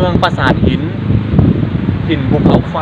มืองปราสาทหินถิ่นภูเขาไฟ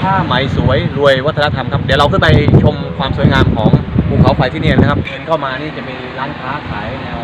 ผ้าไหมสวยรวยวัฒนธรรมครับ เดี๋ยวเราขึ้นไปชมความสวยงามของภูเขาไฟที่นี่นะครับเดินเข้ามานี่จะมีร้านค้าขายแนว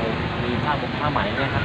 มีผ้าบกผ้าไหมนะครับ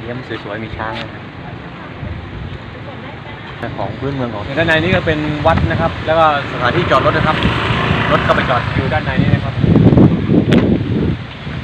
เยี่ยมสวยๆมีช้างนะครับ ของพื้นเมืองของด้านในนี้ก็เป็นวัดนะครับ แล้วก็สถานที่จอดรถนะครับ รถก็ไปจอดอยู่ด้านในนี้นะครับ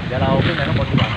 เดี๋ยวเราขึ้นไปข้างบนดีกว่า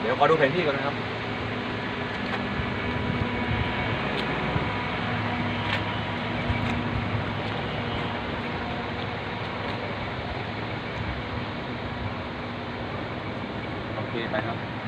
เดี๋ยวขอดูแผนที่ก่อนนะครับโอเคไปครับ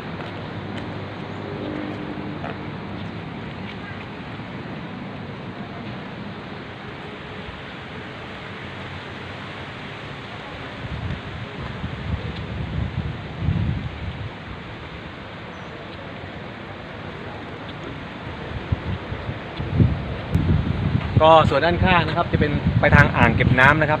ก็ส่วนด้านข้างนะครับ จะเป็นไปทางอ่างเก็บน้ำนะครับ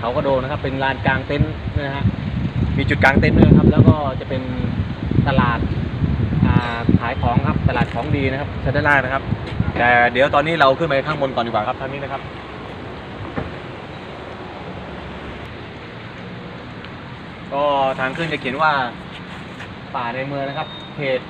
เขาก็โดนนะครับ เป็นลานกลางเต็นท์นะฮะมีจุดกลางเต็นท์ด้วยนะครับ แล้วก็จะเป็นตลาดขายของครับตลาดของดีนะครับชั้นด้านล่างนะครับ แต่เดี๋ยวตอนนี้เราขึ้นไปข้างบนก่อนดีกว่าครับทางนี้นะครับก็ทางขึ้นจะเขียนว่าป่าในเมืองนะครับเขต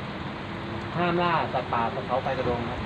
ห้ามล่าสัตว์ป่าภูเขาไฟกระโดงครับ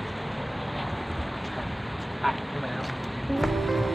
อะขึ้นไปครับ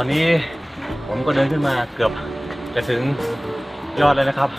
ตอนนี้ผมก็เดินขึ้นมาเกือบจะถึงยอดแล้วนะครับ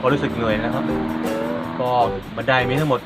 ก็รู้สึกเหนื่อยนะครับ ก็บันไดมีทั้งหมด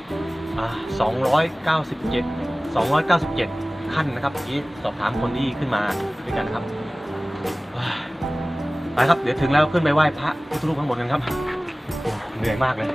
297 297 ขั้นนะครับที่สอบถามคนที่ขึ้นมาด้วยกันครับไปครับ เดี๋ยวถึงแล้วขึ้นไปไหว้พระพุทธรูปข้างบนกันครับ เหนื่อยมากเลย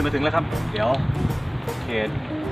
นมาถึงแล้วครับ เดี๋ยวเขต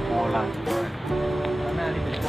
โบราณข้างหน้านี่เป็นอะไร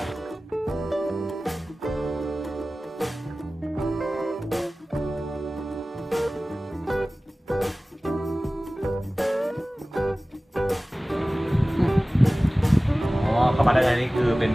อ๋อเข้ามาด้านในนี่คือเป็น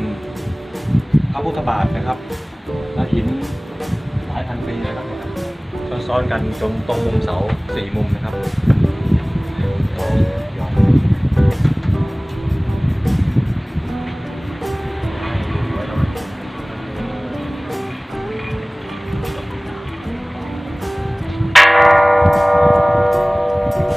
พระพุทธบาทนะครับและหินหลายพันปีนะครับเนี่ยครับซ้อนๆกันตรงตรงมุมเสาสี่มุมนะครับ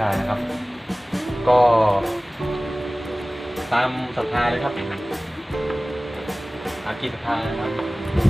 บูชานะครับ ก็ ตามศรัทธาเลยครับอากีศรัทธานะครับ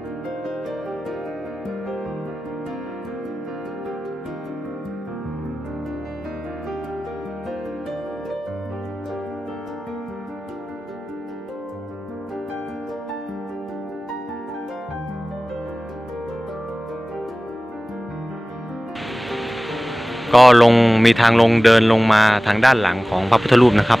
ก็ลงมีทางลงเดินลงมาทางด้านหลังของพระพุทธรูปนะครับ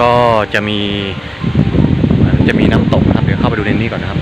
ก็จะมีจะมีน้ำตกครับ เดี๋ยวเข้าไปดูในนี้ก่อนนะครับ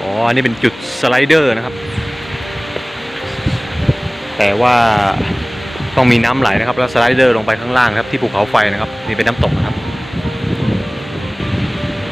อ๋ออันนี้เป็นจุดสไลเดอร์นะครับ แต่ว่าต้องมีน้ำไหลนะครับ แล้วสไลเดอร์ลงไปข้างล่างครับที่ภูเขาไฟนะครับนี่เป็นน้ำตกนะครับ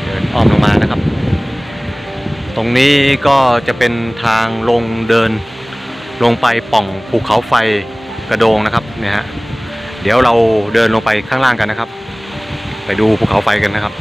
เดินอ้อมลงมานะครับ รงนี้ก็จะเป็นทางลงเดินลงไปป่องภูเขาไฟกระโดงนะครับเนี่ยฮะเดี๋ยวเราเดินลงไปข้างล่างกันนะครับ ไปดูภูเขาไฟกันนะครับ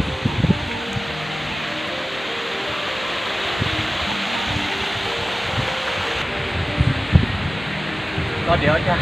ก็เดี๋ยวจะ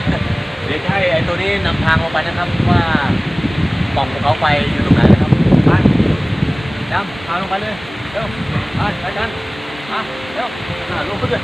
เดี๋ยวให้ไอ้ตัวนี้นำทางลงไปนะครับว่าป่องภูเขาไฟอยู่ตรงไหนนะครับไปดำพาลงไปเลยเร็ว ไปไปกันมาเร็วลงขึ้นเลย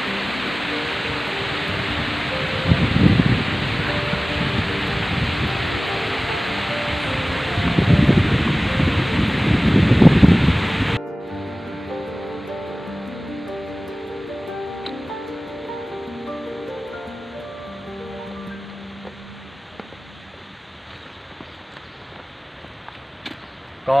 ก็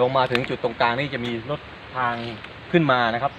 ลงมาถึงจุดตรงกลางนี่จะมีรถทางขึ้นมานะครับ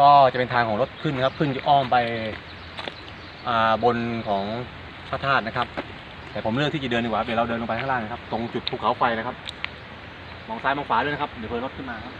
ก็จะเป็นทางของรถขึ้นครับ ขึ้นอ้อมไปอ่าบนของพระธาตุนะครับ แต่ผมเลือกที่จะเดินดีกว่าเดี๋ยวเราเดินลงไปข้างล่างนะครับ ตรงจุดภูเขาไฟนะครับ มองซ้ายมองขวาด้วยนะครับเดี๋ยวเพิ่นรถขึ้นมาครับ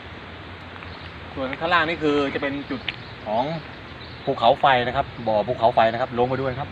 ส่วนข้างล่างนี่คือจะเป็นจุดของภูเขาไฟนะครับ บ่อภูเขาไฟนะครับ ลงมาด้วยครับ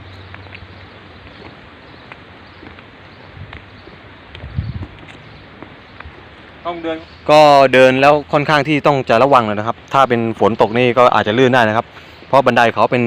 ต้องเดินก็เดินแล้วค่อนข้างที่ต้องจะระวังเลยนะครับ ถ้าเป็นฝนตกนี่ก็อาจจะลื่นได้นะครับ เพราะบันไดเขาเป็น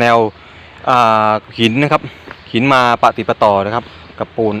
แนวอ่าหินนะครับ หินมาปะติดปะต่อนะครับ กับปูน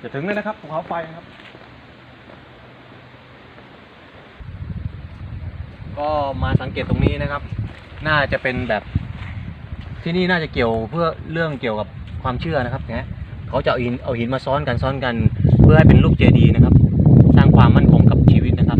จะถึงเลยนะครับภูเขาไฟนะครับ ก็มาสังเกตตรงนี้นะครับ น่าจะเป็นแบบที่นี่น่าจะเกี่ยวเพื่อเรื่องเกี่ยวกับความเชื่อนะครับนะเขาจะเอาหินเอาหินมาซ้อนกันซ้อนกัน เพื่อให้เป็นรูปเจดีย์นะครับ สร้างความมั่นคงกับชีวิตนะครับ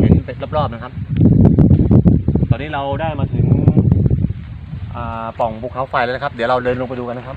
เห็นเป็นรอบๆนะครับ ตอนนี้เราได้มาถึงป่องภูเขาไฟแล้วนะครับ เดี๋ยวเราเดินลงไปดูกันนะครับ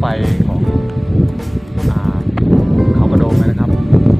ไฟของเขากระโดงนะครับ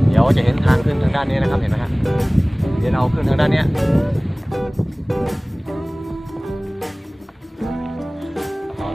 เดี๋ยวจะเห็นทางขึ้นทางด้านนี้นะครับเห็นไหมฮะเดี๋ยวเราขึ้นทางด้านนี้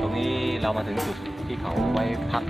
ตรงนี้เรามาถึงจุดที่เขาไว้พัก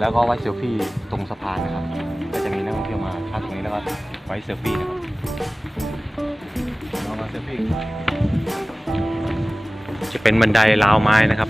แล้วก็ไว้เซลฟี่ตรงสะพานนะครับก็จะมีนักท่องเที่ยวมาพักตรงนี้แล้วก็ไว้เซลฟี่นะครับเรามาเซลฟี่จะเป็นบันไดราวไม้นะครับ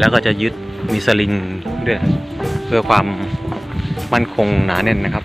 แล้วก็จะยึด มีสลิงด้วยเพื่อความมั่นคงหนาแน่นนะครับ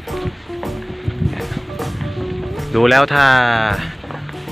ดูแล้วถ้า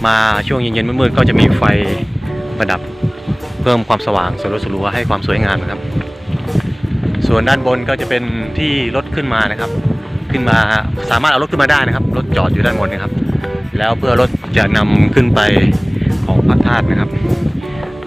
มาช่วงเย็นๆมืดๆก็จะมีไฟประดับเพิ่มความสว่างสลัวๆให้ความสวยงามนะครับ ส่วนด้านบนก็จะเป็นที่รถขึ้นมานะครับ ขึ้นมาสามารถเอารถขึ้นมาได้นะครับรถจอดอยู่ด้านบนนะครับ แล้วเพื่อรถจะนำขึ้นไปของพระธาตุนะครับ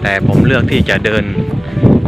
แต่ผมเลือกที่จะเดิน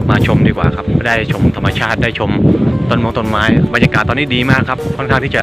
มาชมดีกว่าครับ ได้ชมธรรมชาติได้ชมต้นมงต้นไม้ บรรยากาศตอนนี้ดีมากครับ ค่อนข้างที่จะ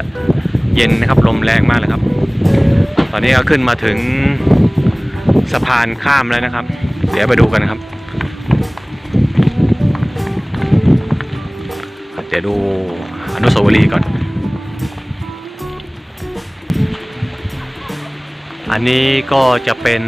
เย็นนะครับ ลมแรงมากเลยครับ ตอนนี้ก็ขึ้นมาถึงสะพานข้ามแล้วนะครับ เดี๋ยวไปดูกันนะครับ เดี๋ยวดูอนุสาวรีย์ก่อน อันนี้ก็จะเป็น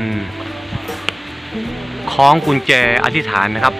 คล้องกุญแจอธิษฐานนะครับ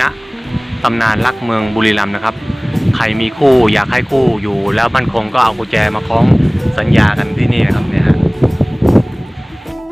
ณตำนานรักเมืองบุรีรัมย์นะครับ ใครมีคู่อยากให้คู่อยู่แล้วมั่นคงก็เอากุญแจมาคล้องสัญญากันที่นี่นะครับเนี่ยฮะ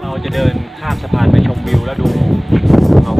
เราจะเดินข้ามสะพานไปชมวิวแล้วดูเอา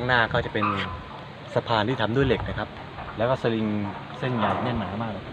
างหน้าก็จะเป็นสะพานที่ทำด้วยเหล็กนะครับ แล้วก็สลิงเส้นใหญ่แน่นหนามากเลย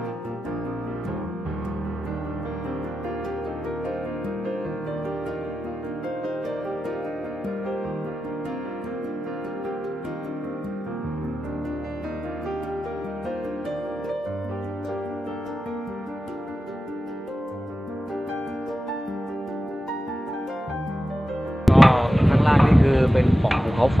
เป็นปล่องภูเขาไฟ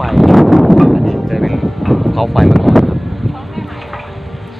อันนี้เคยเป็นภูเขาไฟมาก่อนครับ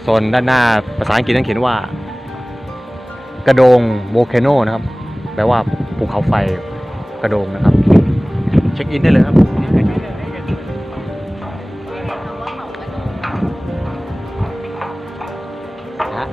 โซนด้านหน้าภาษาอังกฤษต้องเขียนว่า กระโดงโวลเคโนนะครับ แปลว่าภูเขาไฟกระโดงนะครับ เช็คอินได้เลยครับฮะ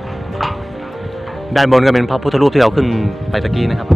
ด้านบนก็เป็นพระพุทธรูปที่เราขึ้นไปตะกี้นะครับ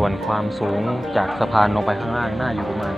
ส่วนความสูงจากสะพานลงไปข้างล่างน่าอยู่ประมาณ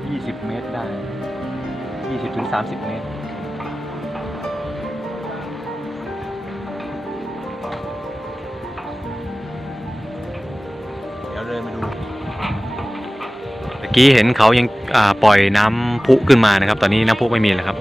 20 เมตรได้ 20ถึง30 เมตร เดี๋ยวเดินมาดูเมื่อกี้เห็นเขายังปล่อยน้ำพุขึ้นมานะครับ ตอนนี้น้ำพุไม่มีแล้วครับ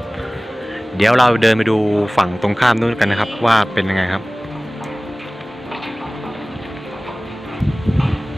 เดี๋ยวเราเดินไปดูฝั่งตรงข้ามนู้นกันนะครับ ว่าเป็นยังไงครับ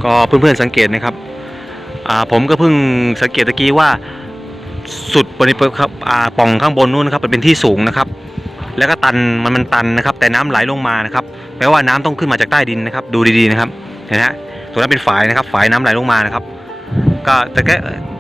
ก็เพื่อนๆสังเกตนะครับผมก็เพิ่งสังเกตตะกี้ว่าสุดบริเวณครับป่องข้างบนนู้นนะครับมันเป็นที่สูงนะครับ แล้วก็ตันมันมันตันนะครับ แต่น้ำไหลลงมานะครับแปลว่าน้ำต้องขึ้นมาจากใต้ดินนะครับ ดูดีๆนะครับเห็นไหมฮะตรงนั้นเป็นฝายนะครับ ฝายน้ำไหลลงมานะครับ ก็แต่ก็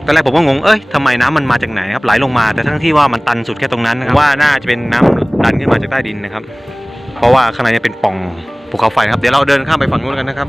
ตอนแรกผมก็งงเอ้ยทำไมน้ำมันมาจากไหนครับไหลลงมา แต่ทั้งที่ว่ามันตันสุดแค่ตรงนั้นนะครับว่าน่าจะเป็นน้ำดันขึ้นมาจากใต้ดินนะครับ เพราะว่าข้างในเป็นป่องภูเขาไฟครับเดี๋ยวเราเดินข้ามไปฝั่งนู้นกันนะครับ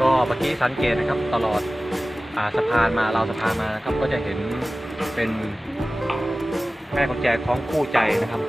ก็เมื่อกี้สังเกตนะครับตลอดอาสะพานมาเราสะพานมานะครับก็จะเห็นเป็นแม่กุญแจคล้องคู่ใจนะครับ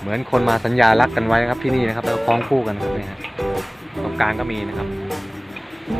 เหมือนคนมาสัญญารักกันไว้นะครับที่นี่นะครับแล้วคล้องคู่กันครับนี่ฮะตรงกลางก็มีนะครับ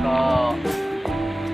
ก็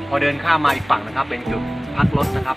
พอเดินข้ามมาอีกฝั่งนะครับ เป็นจุดพักรถนะครับ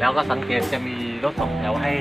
แล้วก็สังเกตจะมีรถสองแถวให้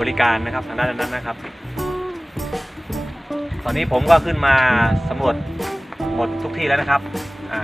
บริการนะครับทางด้านนั้นนะครับ ตอนนี้ผมก็ขึ้นมาสำรวจหมดทุกที่แล้วนะครับอ่า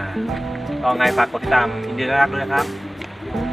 ก็ไงฝากกดติดตามอินเดียรักด้วยนะครับ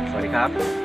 สวัสดีครับ